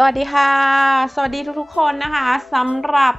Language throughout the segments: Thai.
สวัสดีค่ะ สวัสดีทุกๆคนนะคะสำหรับ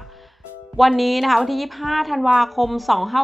วันนี้นะคะวันที่ 25 ธันวาคม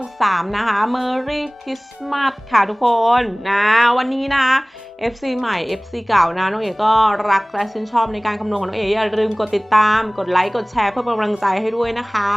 2563 นะคะ Merry Christmas ค่ะทุกคนนะวันนี้นะ FC ใหม่ FC เก่านะน้องเอ๋ก็รักและชื่นชอบในการคำนวณของน้องเอ๋อย่าลืมกดติดตาม กดไลค์ กดแชร์เพื่อเป็นกำลังใจให้ด้วยนะคะ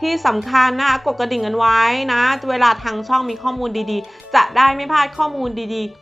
ที่สำคัญนะคะกดกระดิ่งกันไว้นะ เวลาทางช่องมีข้อมูลดีๆ จะได้ไม่พลาดข้อมูลดีๆ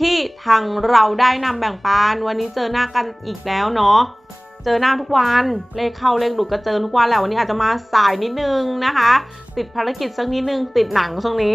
ที่ทางเราได้นำแบ่งปันวันนี้เจอหน้ากันอีกแล้วเนาะเจอหน้าทุกวัน เลขเข้าเลขหลุดก็เจอทุกวันแหละวันนี้อาจจะมาสายนิดนึงนะคะ ติดภารกิจสักนิดนึง ติดหนังช่วงนี้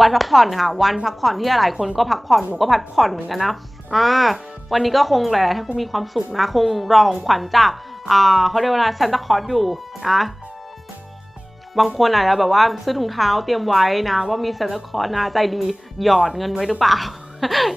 วันพักผ่อนค่ะ วันพักผ่อนที่หลายคนก็พักผ่อนหนูก็พักผ่อนเหมือนกันนะอ่าวันนี้ก็คงหลายๆท่านคงมีความสุขนะ คงรองขวัญจากอ่าเขาเรียกว่าซานตาคลอสอยู่นะ บางคนอาจจะแบบว่าซื้อถุงเท้าเตรียมไว้นะ ว่ามีเซานตาคลอสนะใจดีหยอดเงินไว้หรือเปล่า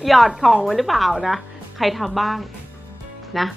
หยอดของไว้หรือเปล่านะ ใครทำบ้างนะ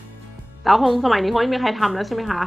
แต่คงสมัยนี้คงไม่มีใครทำแล้วใช่ไหมคะ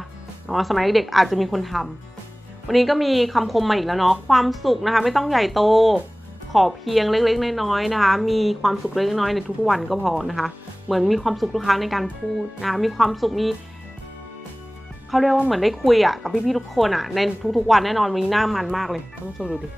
อ๋อสมัยเด็กอาจจะมีคนทำวันนี้ก็มีคำคมมาอีกแล้วเนาะความสุขนะคะ ไม่ต้องใหญ่โตขอเพียงเล็กๆน้อยๆนะคะ มีความสุขเล็กๆน้อยๆในทุกๆวันก็พอนะคะ เหมือนมีความสุขทุกครั้งในการพูดนะะมีความสุขมี เขาเรียกว่าเหมือนได้คุยอะกับพี่ๆทุกคนอะในทุกๆวันแน่นอนวันนี้หน้ามันมากเลยต้องชมดูดิ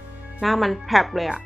หน้ามันแผลบเลยอะ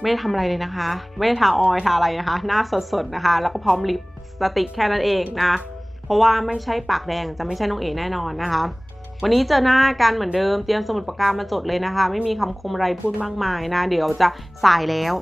ไม่ได้ทำอะไรเลยนะคะ ไม่ได้ทาออยทาอะไรนะคะ หน้าสดๆนะคะ แล้วก็พร้อมลิปสติกแค่นั้นเองนะเพราะว่าไม่ใช่ปากแดงจะไม่ใช่น้องเอ๋แน่นอนนะคะ วันนี้เจอหน้ากันเหมือนเดิมเตรียมสมุดปากกามาจดเลยนะคะ ไม่มีคำคมอะไรพูดมากมายนะ เดี๋ยวจะสายแล้ว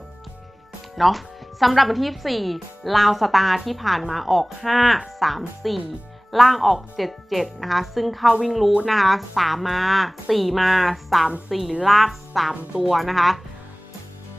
เนาะสำหรับวันที่ 4 ลาวสตาร์ที่ผ่านมาออก 5 3 4 ล่างออก 7 7 นะคะ ซึ่งเข้าวิ่งรูทนะคะ 3 มา 4 มา 3 4 ลาก 3 ตัวนะคะ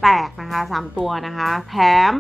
แตกนะคะ 3 ตัวนะคะ แถม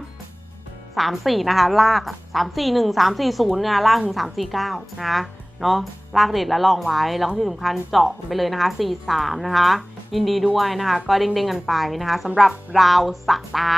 3 4 นะคะ ลากอะ3 4 1 3 4 0เนี่ยลากถึง 3 4 9 นะคะเนาะลากเด็ดแล้วลองไว้ แล้วก็ที่สำคัญเจาะไปเลยนะคะ 4 3 นะคะ ยินดีด้วยนะคะ ก็เด้งๆกันไปนะคะสำหรับราวสตา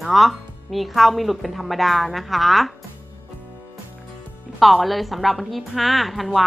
เนาะมีเข้ามีหลุดเป็นธรรมดานะคะ ต่อเลยสำหรับวันที่ 5 ธันวา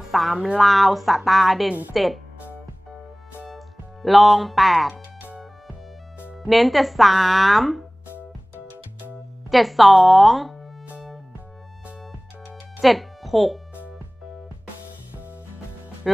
2563 ลาวสตาเด่น 7 ลอง 8 เน้น 73 72 76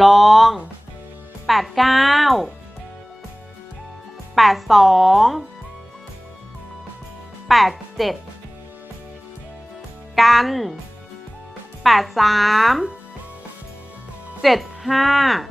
ลอง 89 82 87 กัน 83 75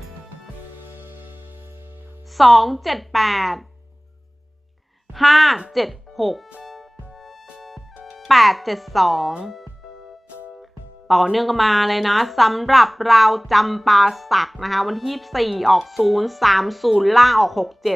278 576 872 ต่อเนื่องกันมาเลยนะสำหรับเราจำปาสักนะคะ วันที่ 4 ออก 0 3 0 ล่างออก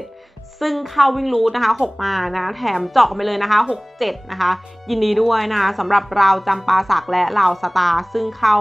67 ซึ่งเข้าวิ่งรูทนะคะ 6 มานะ แถมเจาะไปเลยนะคะ 67 นะคะ ยินดีด้วยนะสำหรับเราจำปาสักและเราสตาร์ซึ่งเข้า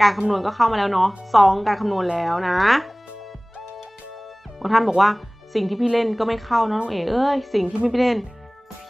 การคำนวณก็เข้ามาแล้วเนาะซองการคำนวณแล้วนะบางท่านบอกว่าสิ่งที่พี่เล่นก็ไม่เข้านะน้องเอ๋เอ้ยสิ่งที่พี่ไม่เล่น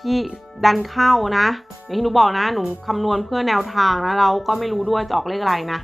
พี่ดันเข้านะ อย่างที่หนูบอกนะ หนูคำนวณเพื่อแนวทางนะ เราก็ไม่รู้ด้วยจะออกเลขอะไรนะ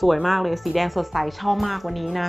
สวยมากเลยสีแดงสดใสชอบมากวันนี้นะ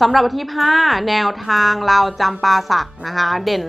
สำหรับวันที่ 5 แนวทางเราจำปาสักนะคะ เด่น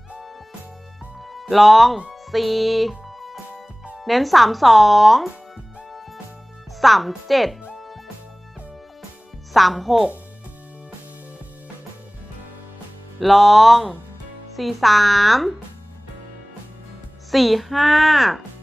3 ลอง 4 เน้น 3 2 3 7 3 6 ลอง 43 45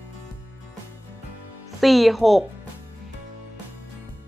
46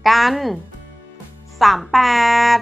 กัน 38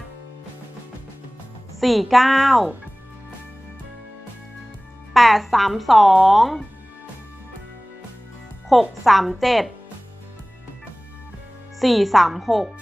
49 832 637 436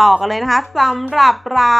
ต่อกันเลยนะคะสำหรับเรา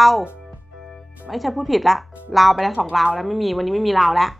ไม่ใช่พูดผิดละลาวไปแล้วสองลาวแล้วไม่มีวันนี้ไม่มีลาวแล้ว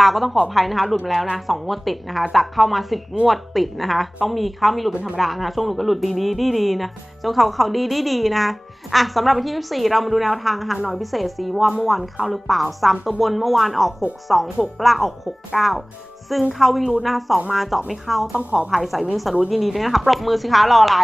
ลาวก็ต้องขออภัยนะคะ หลุดมาแล้วนะสองงวดติดนะคะ จากเข้ามาสิบงวดติดนะคะ ต้องมีเข้ามีหลุดเป็นธรรมดานะคะ ช่วงหลุดก็หลุดดีดีดีดีนะช่วงเขาเขาดีดีดีนะอะสำหรับวันที่ 24 เรามาดูแนวทางหาหน่อยพิเศษสีว่าเมื่อวานเข้าหรือเปล่าสามตัวบนเมื่อวานออก 6 2 6ล่างออก 6 9 ซึ่งเข้าวิ่งรูทนะคะสองมาเจาะไม่เข้าต้องขออภัยใส่วิ่งสรุปยินดีด้วยนะคะ ปรบมือสิคะรออะไร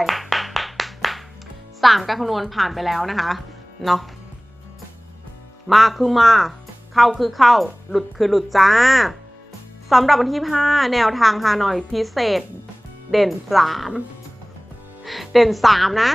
สามการคำนวณผ่านไปแล้วนะคะเนาะมาคือมา เข้าคือเข้า หลุดคือหลุดจ้าสำหรับวันที่ 5 แนวทางฮานอยพิเศษเด่น 3 เด่น 3 นะ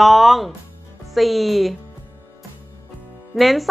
ลอง 4 เน้น 3 2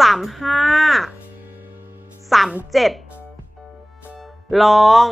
3 5 3 7 ลอง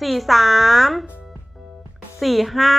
4 3 สี่ห้า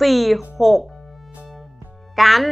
สี่หกกัน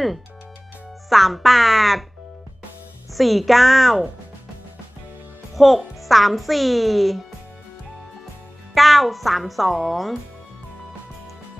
สามแปดสี่เก้าหกสามสี่เก้าสามสอง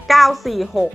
เก้าสี่หก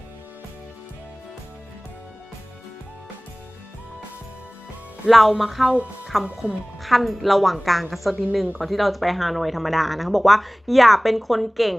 เรามาเข้าคำคมขั้นระหว่างกลางกันสักนิหนึ่งก่อนที่เราจะไปฮานอยธรรมดานะคะบอกว่าอย่าเป็นคนเก่ง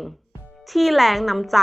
ที่แรงน้ำใจ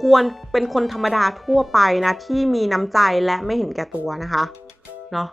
ควรเป็นคนธรรมดาทั่วไปนะ ที่มีน้ำใจและไม่เห็นแก่ตัวนะคะเนาะ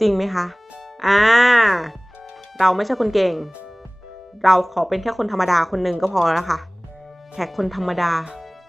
จริงไหมคะอ่าเราไม่ใช่คนเก่ง เราขอเป็นแค่คนธรรมดาคนหนึ่งก็พอแล้วค่ะแค่คนธรรมดา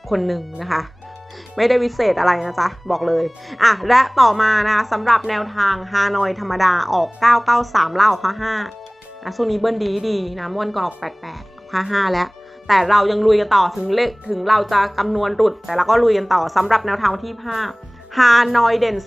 คนหนึ่งนะคะ ไม่ได้วิเศษอะไรนะจ๊ะ บอกเลย อะ และต่อมานะคะสำหรับแนวทางฮานอยธรรมดาออก 993 เล่าค่า5นะช่วงนี้เบิ้ลดีดีนะมื่อวันก่อนออก 88ค่า5แล้ว แต่เรายังลุยกันต่อถึงเลขถึงเราจะคำนวณรุด แต่เราก็ลุยกันต่อสำหรับแนวทางวันที่5ฮานอยเด่น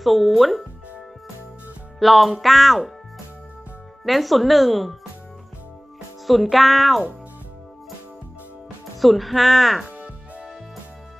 0 ลอง 9 เด่น 01 09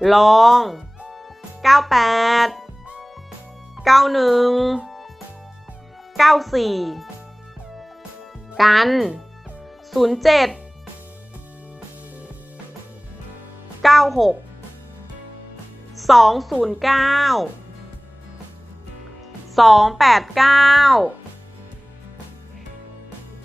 05 ลอง 98 91 94 กัน 07 96 209 289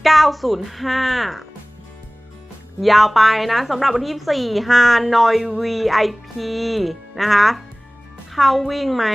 905 ยาวไปนะสำหรับวันที่4ฮานอย VIP นะคะ เข้าวิ่งไหม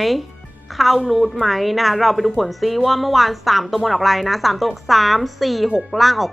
เข้ารูทไหมนะคะ เราไปดูผลซิว่าเมื่อวาน 3 ตัวบนออกอะไรนะ 3 ตัว3 4 6 ล่างออก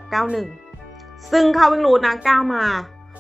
91 ซึ่งเข้าวิ่งรูทนะ 9 มา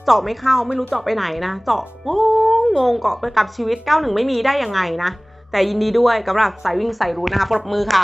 เจาะไม่เข้าไม่รู้เจาะไปไหนนะ เจาะโอ้งงเกาะไปกับชีวิต 91 ไม่มีได้ยังไงนะ แต่ยินดีด้วยกับสายวิ่งสายรูทนะคะปรบมือค่ะ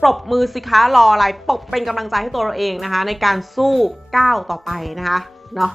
ปรบมือสิคะรออะไรปรบเป็นกำลังใจให้ตัวเราเองนะคะ ในการสู้ก้าวต่อไปนะคะเนาะ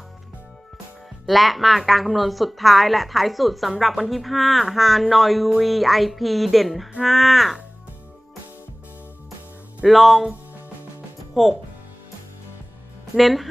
และมาการคำนวณสุดท้ายและท้ายสุดสำหรับวันที่5 Hanoi VIP เด่น 5 ลอง 6 เน้น 54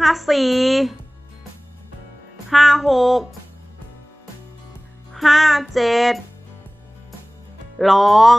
56 57 ลอง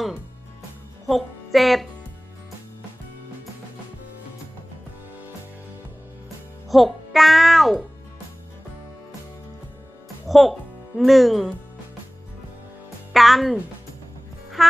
67 69 61 กัน 50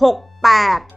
68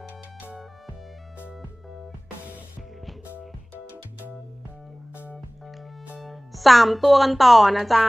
สามตัวกันต่อนะจ๊ะ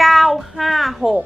เก้าห้าหก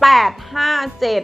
แปดห้าเจ็ด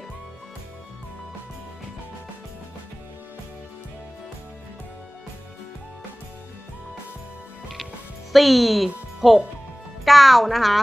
สี่หกเก้านะคะ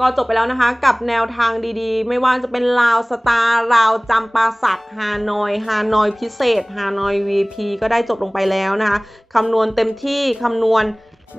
ก็จบไปแล้วนะคะ กับแนวทางดีๆ ไม่ว่าจะเป็นลาวสตาร์ลาวจำปาสักฮานอยฮานอยพิเศษฮานอย VP ก็ได้จบลงไปแล้วนะคะคำนวณเต็มที่คำนวณ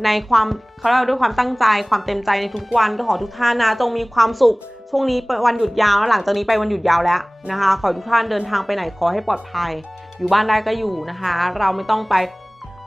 ในความเขาเรียกว่าด้วยความตั้งใจความเต็มใจในทุกวันก็ขอทุกท่านนะ จงมีความสุข ช่วงนี้วันหยุดยาวแล้วหลังจากนี้ไปวันหยุดยาวแล้วนะคะ ขอทุกท่านเดินทางไปไหนขอให้ปลอดภัย อยู่บ้านได้ก็อยู่นะคะ เราไม่ต้องไป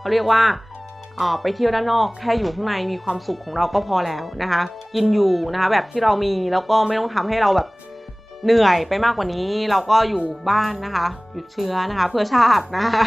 เขาเรียกว่า ไปเที่ยวด้านนอกแค่อยู่ข้างในมีความสุขของเราก็พอแล้วนะคะ กินอยู่นะคะแบบที่เรามีแล้วก็ไม่ต้องทำให้เราแบบเหนื่อยไปมากกว่านี้เราก็อยู่บ้านนะคะหยุดเชื้อนะคะ เพื่อชาตินะคะ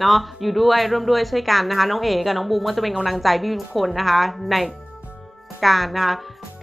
เนาะอยู่ด้วยร่วมด้วยช่วยกันนะคะ น้องเอกับน้องบูมก็จะเป็นกำลังใจพี่ทุกคนนะคะ ในการนะคะ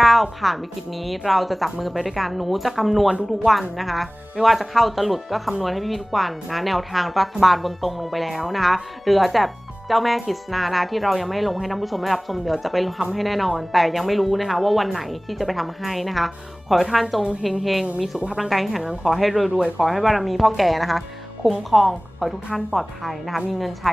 ก้าวผ่านวิกฤตนี้เราจะจับมือไปด้วยกันหนูจะคำนวณทุกๆวันนะคะ ไม่ว่าจะเข้าจะหลุดก็คำนวณให้พี่ๆทุกวันนะแนวทางรัฐบาลบนตรงลงไปแล้วนะคะเหลือแต่ จ้าแม่กิษณานะที่เรายังไม่ลงให้ท่านผู้ชมได้รับชมเดี๋ยวจะไปทำให้แน่นอน แต่ยังไม่รู้นะคะ ว่าวันไหนที่จะไปทำให้นะคะ ขอให้ท่านจงเฮงๆ มีสุขภาพร่างกายแข็งแรงขอให้รวยๆ ขอให้บารมีพ่อแก่นะคะ คุ้มครองขอให้ทุกท่านปลอดภัยนะคะ มีเงินใช้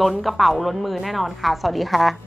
ล้นกระเป๋าล้นมือแน่นอนค่ะ สวัสดีค่ะ